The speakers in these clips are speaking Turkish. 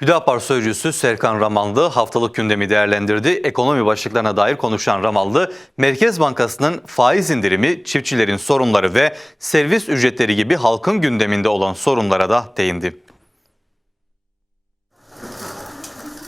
Hüdapar Sözcüsü Serkan Ramanlı haftalık gündemi değerlendirdi. Ekonomi başlıklarına dair konuşan Ramanlı, Merkez Bankası'nın faiz indirimi, çiftçilerin sorunları ve servis ücretleri gibi halkın gündeminde olan sorunlara da değindi.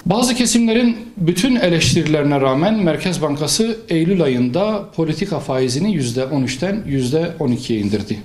Bazı kesimlerin bütün eleştirilerine rağmen Merkez Bankası Eylül ayında politika faizini %13'ten %12'ye indirdi.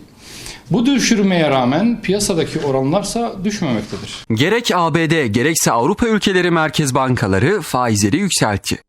Bu düşürmeye rağmen piyasadaki oranlarsa düşmemektedir. Gerek ABD gerekse Avrupa ülkeleri merkez bankaları faizleri yükseltti.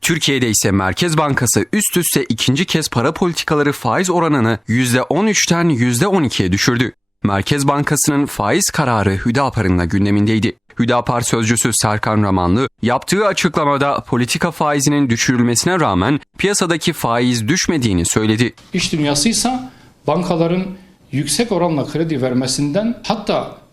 Türkiye'de ise Merkez Bankası üst üste ikinci kez para politikaları faiz oranını %13'ten %12'ye düşürdü. Merkez Bankası'nın faiz kararı Hüdapar'ın da gündemindeydi. Hüdapar sözcüsü Serkan Ramanlı yaptığı açıklamada politika faizinin düşürülmesine rağmen piyasadaki faiz düşmediğini söyledi. İş dünyasıysa bankaların yüksek oranla kredi vermesinden hatta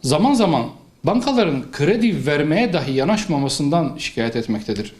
zaman zaman bankaların kredi vermeye dahi yanaşmamasından şikayet etmektedir.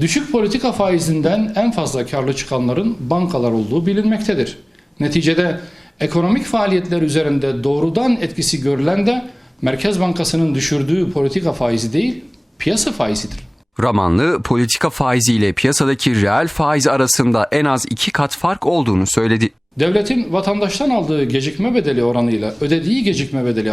Düşük politika faizinden en fazla karlı çıkanların bankalar olduğu bilinmektedir. Neticede ekonomik faaliyetler üzerinde doğrudan etkisi görülen de Merkez Bankası'nın düşürdüğü politika faizi değil, piyasa faizidir. Ramanlı politika faiziyle piyasadaki reel faiz arasında en az iki kat fark olduğunu söyledi. Devletin vatandaştan aldığı gecikme bedeli oranıyla ödediği gecikme bedeli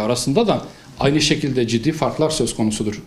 arasında da aynı şekilde ciddi farklar söz konusudur.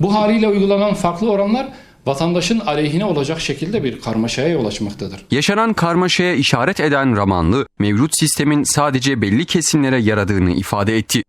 Bu haliyle uygulanan farklı oranlar vatandaşın aleyhine olacak şekilde bir karmaşaya yol açmaktadır. Yaşanan karmaşaya işaret eden Ramanlı, mevcut sistemin sadece belli kesimlere yaradığını ifade etti.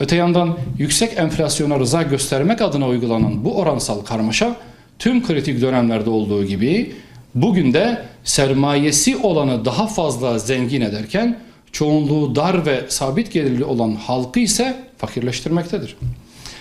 Öte yandan yüksek enflasyona rıza göstermek adına uygulanan bu oransal karmaşa tüm kritik dönemlerde olduğu gibi bugün de sermayesi olanı daha fazla zengin ederken çoğunluğu dar ve sabit gelirli olan halkı ise fakirleştirmektedir.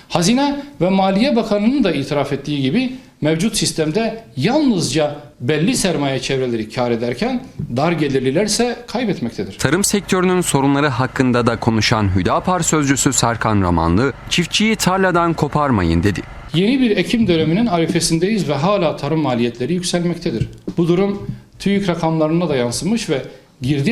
Hazine ve Maliye Bakanı'nın da itiraf ettiği gibi mevcut sistemde yalnızca belli sermaye çevreleri kar ederken dar gelirliler ise kaybetmektedir. Tarım sektörünün sorunları hakkında da konuşan Hüdapar sözcüsü Serkan Ramanlı, çiftçiyi tarladan koparmayın dedi. Yeni bir ekim döneminin arifesindeyiz ve hala tarım maliyetleri yükselmektedir. Bu durum TÜİK rakamlarına da yansımış ve girdi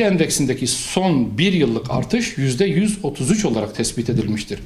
endeksindeki son bir yıllık artış %133 olarak tespit edilmiştir.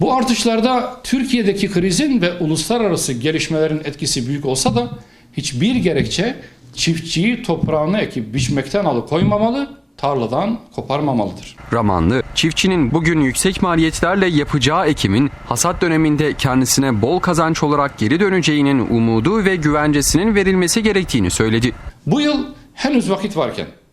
Bu artışlarda Türkiye'deki krizin ve uluslararası gelişmelerin etkisi büyük olsa da hiçbir gerekçe çiftçiyi toprağını ekip biçmekten alıkoymamalı, tarladan koparmamalıdır. Ramanlı, çiftçinin bugün yüksek maliyetlerle yapacağı ekimin hasat döneminde kendisine bol kazanç olarak geri döneceğinin umudu ve güvencesinin verilmesi gerektiğini söyledi. Bu yıl henüz vakit varken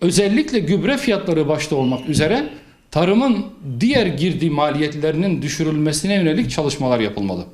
özellikle gübre fiyatları başta olmak üzere tarımın diğer girdi maliyetlerinin düşürülmesine yönelik çalışmalar yapılmalı.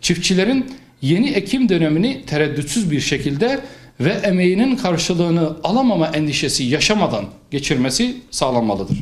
Çiftçilerin yeni ekim dönemini tereddütsüz bir şekilde ve emeğinin karşılığını alamama endişesi yaşamadan geçirmesi sağlanmalıdır.